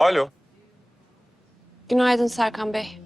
Alo. Günaydın Serkan Bey.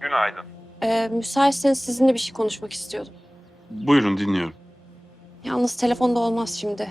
Günaydın. Ee, müsaitseniz sizinle bir şey konuşmak istiyordum. Buyurun dinliyorum. Yalnız telefonda olmaz şimdi.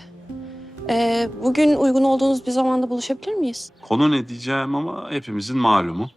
Ee, bugün uygun olduğunuz bir zamanda buluşabilir miyiz? Konu ne diyeceğim ama hepimizin malumu.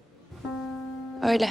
Öyle.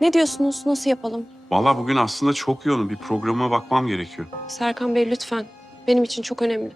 Ne diyorsunuz? Nasıl yapalım? Vallahi bugün aslında çok yoğunum. Bir programa bakmam gerekiyor. Serkan Bey lütfen. Benim için çok önemli.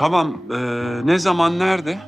Tamam. ee, ne zaman nerede?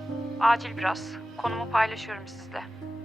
Acil biraz. Konumu paylaşıyorum sizle.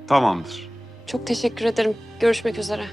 Tamamdır. Çok teşekkür ederim. Görüşmek üzere.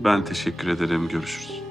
Ben teşekkür ederim. Görüşürüz.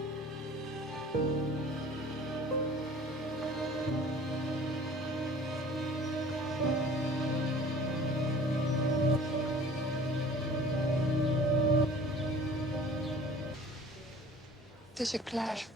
Teşekkürler.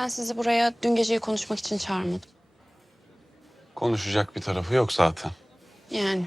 Ben sizi buraya dün geceyi konuşmak için çağırmadım. Konuşacak bir tarafı yok zaten. Yani.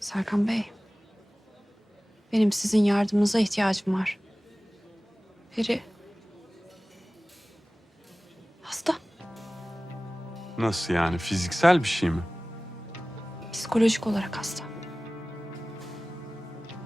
Serkan Bey. Benim sizin yardımınıza ihtiyacım var. Peri. Hasta. Nasıl yani? Fiziksel bir şey mi? Psikolojik olarak hasta.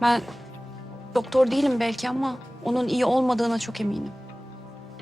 Ben doktor değilim belki ama onun iyi olmadığına çok eminim.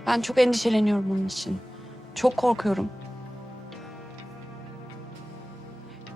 Ben çok endişeleniyorum onun için. Çok korkuyorum.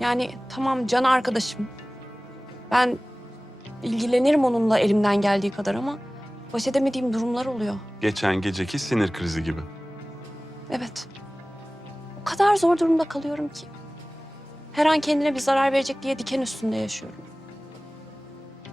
Yani tamam can arkadaşım. Ben ilgilenirim onunla elimden geldiği kadar ama baş edemediğim durumlar oluyor. Geçen geceki sinir krizi gibi. Evet. O kadar zor durumda kalıyorum ki. Her an kendine bir zarar verecek diye diken üstünde yaşıyorum.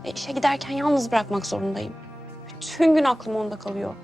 E işe giderken yalnız bırakmak zorundayım. Bütün gün aklım onda kalıyor.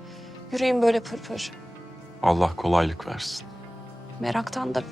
Yüreğim böyle pırpır. Allah kolaylık versin. Meraktan da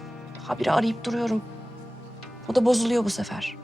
habire arayıp duruyorum. O da bozuluyor bu sefer.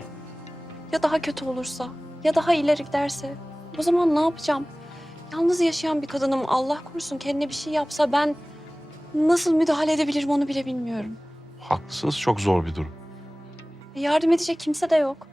Ya daha kötü olursa, ya daha ileri giderse. O zaman ne yapacağım? Yalnız yaşayan bir kadınım. Allah korusun kendine bir şey yapsa ben nasıl müdahale edebilirim onu bile bilmiyorum. Haklısınız. Çok zor bir durum. E, yardım edecek kimse de yok.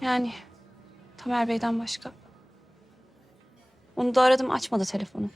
Yani Tamer Bey'den başka. Onu da aradım açmadı telefonu.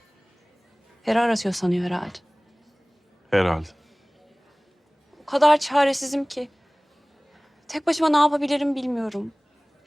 Peri aratıyor sanıyor herhalde. Herhalde. O kadar çaresizim ki. Tek başıma ne yapabilirim bilmiyorum.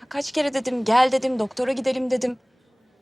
Ya kaç kere dedim gel dedim doktora gidelim dedim.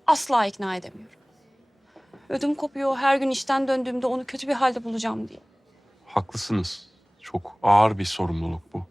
Asla ikna edemiyorum. Ödüm kopuyor her gün işten döndüğümde onu kötü bir halde bulacağım diye. Haklısınız. Çok ağır bir sorumluluk bu.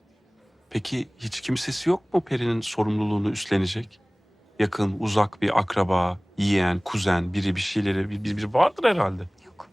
Peki hiç kimsesi yok mu Peri'nin sorumluluğunu üstlenecek? Yakın, uzak bir akraba, yeğen, kuzen, biri bir şeyleri, bir, bir, biri vardır herhalde. Yok.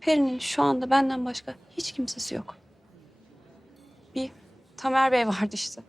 Peri'nin şu anda benden başka hiç kimsesi yok. Bir Tamer Bey vardı işte.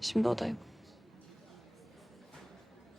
Şimdi o da yok.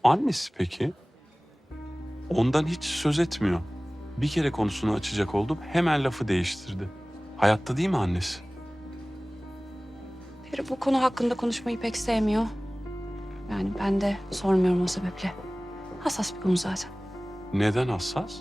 Annesi peki? Ondan hiç söz etmiyor. Bir kere konusunu açacak oldum, hemen lafı değiştirdi. Hayatta değil mi annesi? Peri bu konu hakkında konuşmayı pek sevmiyor. Yani ben de sormuyorum o sebeple. Hassas bir konu zaten. Neden hassas?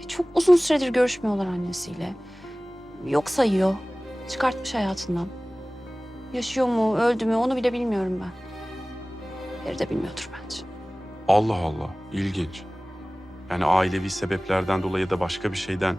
E, çok uzun süredir görüşmüyorlar annesiyle. Yok sayıyor. Çıkartmış hayatından. Yaşıyor mu, öldü mü onu bile bilmiyorum ben. Peri de bilmiyordur bence. Allah Allah, ilginç. Yani ailevi sebeplerden dolayı da başka bir şeyden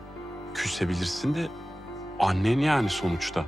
küsebilirsin de annen yani sonuçta.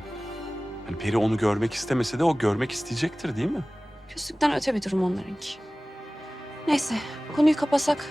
Yani Peri onu görmek istemese de o görmek isteyecektir değil mi? Küslükten öte bir durum onlarınki. Neyse, konuyu kapasak.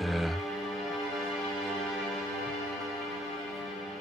Ee,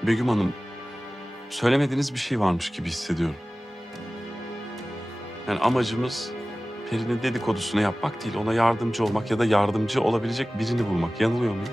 Begüm Hanım, söylemediğiniz bir şey varmış gibi hissediyorum. Yani amacımız Peri'nin dedikodusunu yapmak değil, ona yardımcı olmak ya da yardımcı olabilecek birini bulmak. Yanılıyor muyum?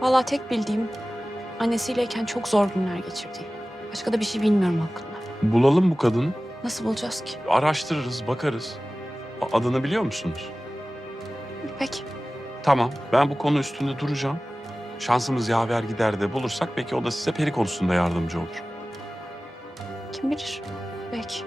Vallahi tek bildiğim annesiyleyken çok zor günler geçirdi. Başka da bir şey bilmiyorum hakkında. Bulalım bu kadını, Nasıl bulacağız ki? araştırırız, bakarız. A- Adını biliyor musunuz? Peki. Tamam, ben bu konu üstünde duracağım. Şansımız yaver gider de bulursak belki o da size Peri konusunda yardımcı olur. Kim bilir? Belki.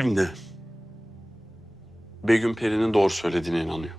Şimdi Begüm Peri'nin doğru söylediğine inanıyor.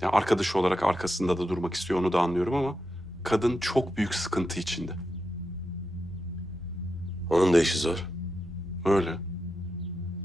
Ya arkadaşı olarak arkasında da durmak istiyor onu da anlıyorum ama kadın çok büyük sıkıntı içinde. Onun da işi zor. Öyle.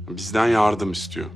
Bizden yardım istiyor.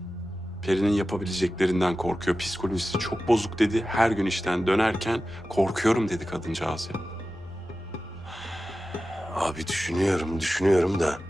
Peri'nin yapabileceklerinden korkuyor. Psikolojisi çok bozuk dedi. Her gün işten dönerken korkuyorum dedi kadıncağız ya. Abi düşünüyorum, düşünüyorum da...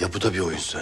Ya bu da bir oyunsa?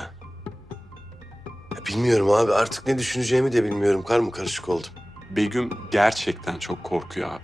Ya bilmiyorum abi. Artık ne düşüneceğimi de bilmiyorum. Kar mı karışık oldum. Begüm gerçekten çok korkuyor abi.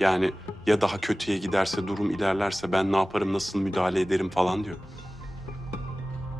Yani ya daha kötüye giderse, durum ilerlerse ben ne yaparım, nasıl müdahale ederim falan diyor.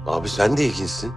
Abi sen de ilginçsin.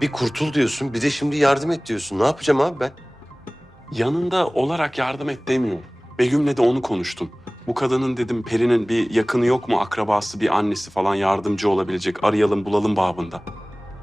Bir kurtul diyorsun, bir de şimdi yardım et diyorsun. Ne yapacağım abi ben? Yanında olarak yardım et demiyor. Begüm'le de onu konuştum. Bu kadının dedim Peri'nin bir yakını yok mu, akrabası, bir annesi falan yardımcı olabilecek. Arayalım, bulalım babında.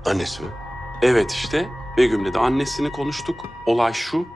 Annesi mi? Evet işte Begüm'le de annesini konuştuk. Olay şu.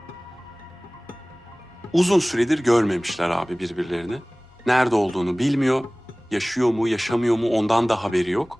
Uzun süredir görmemişler abi birbirlerini. Nerede olduğunu bilmiyor. Yaşıyor mu, yaşamıyor mu ondan da haberi yok.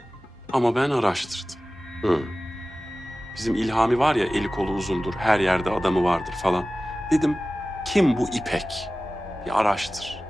Ama ben araştırdım. Hı. Bizim İlhami var ya eli kolu uzundur, her yerde adamı vardır falan. Dedim kim bu İpek? Bir araştır.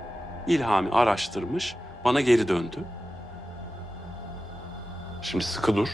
İlhami araştırmış, bana geri döndü. Şimdi sıkı dur.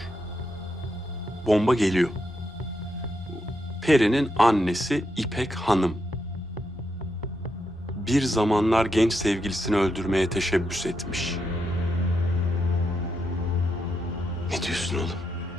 Bomba geliyor. Peri'nin annesi İpek Hanım. Bir zamanlar genç sevgilisini öldürmeye teşebbüs etmiş. Ne diyorsun oğlum?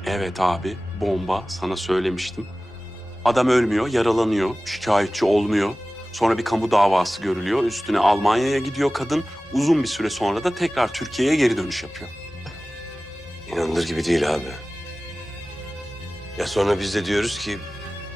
Evet abi, bomba sana söylemiştim. Adam ölmüyor, yaralanıyor, şikayetçi olmuyor. Sonra bir kamu davası görülüyor. Üstüne Almanya'ya gidiyor kadın. Uzun bir süre sonra da tekrar Türkiye'ye geri dönüş yapıyor. İnanılır gibi değil abi. Ya sonra biz de diyoruz ki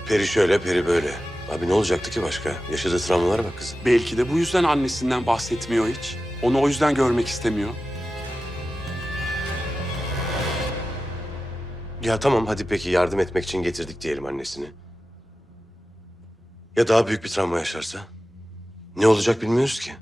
peri şöyle, peri böyle. Abi ne olacaktı ki başka? Yaşadığı travmalara bak kızın. Belki de bu yüzden annesinden bahsetmiyor hiç. Onu o yüzden görmek istemiyor. Ya tamam hadi peki yardım etmek için getirdik diyelim annesini. Ya daha büyük bir travma yaşarsa? Ne olacak bilmiyoruz ki.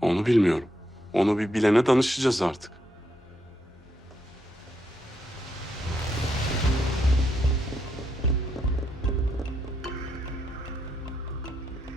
Onu bilmiyorum. Onu bir bilene danışacağız artık.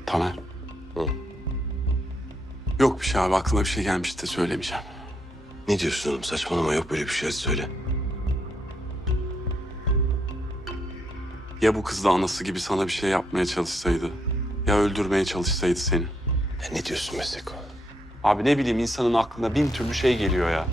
Tamer. Hı. Yok bir şey abi. Aklıma bir şey gelmişti de söylemeyeceğim. Ne diyorsun oğlum saçmalama yok böyle bir şey söyle. Ya bu kız da anası gibi sana bir şey yapmaya çalışsaydı? Ya öldürmeye çalışsaydı seni? Ya ne diyorsun Meseko? Abi ne bileyim insanın aklına bin türlü şey geliyor ya.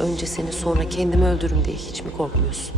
Önce seni sonra kendimi öldürürüm diye hiç mi korkmuyorsun?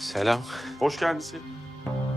Selam. Hoş geldin Selim.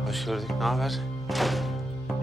Hoş gördük. Ne haber?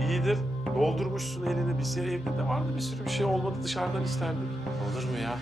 İyidir. Doldurmuşsun elini. Bir sürü evde de vardı. Bir sürü bir şey olmadı. Dışarıdan isterdik. Olur mu ya?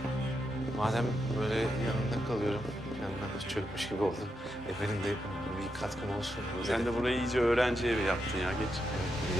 Madem böyle yanında kalıyorum, yanına çökmüş gibi oldum. E benim de bir katkım olsun. Sen de burayı iyice öğrenci evi yaptın ya. Geç.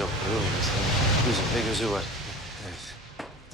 Yok, olur mu? Senin Yüzünde gözü var. Evet.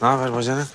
Ne haber bacanın?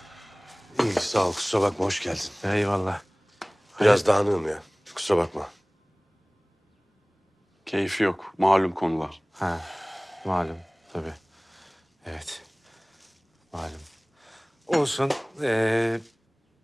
İyi sağ ol kusura bakma hoş geldin. Eyvallah. Biraz dağınığım ya kusura bakma. Keyfi yok. Malum konular. Ha, malum tabii. Evet, malum. Olsun. Ee,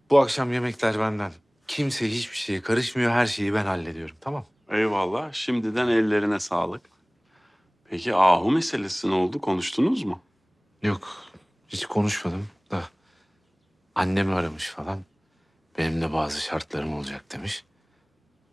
bu akşam yemekler benden. Kimse hiçbir şeye karışmıyor. Her şeyi ben hallediyorum. Tamam. Eyvallah. Şimdiden ellerine sağlık. Peki Ahu meselesi ne oldu? Konuştunuz mu? Yok, hiç konuşmadım da. Annem aramış falan. Benim de bazı şartlarım olacak demiş.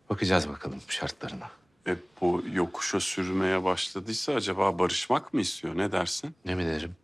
Bakacağız bakalım şartlarına. E, bu yokuşa sürmeye başladıysa acaba barışmak mı istiyor? Ne dersin? Ne mi derim?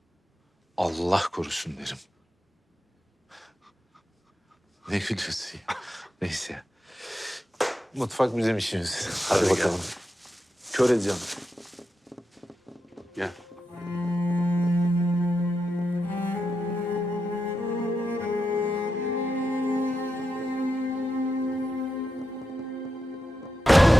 Allah korusun derim. ne gülüyorsun ya? Neyse. Mutfak bizim işimiz. Hadi, Hadi bakalım. Kör edeceğim. Gel.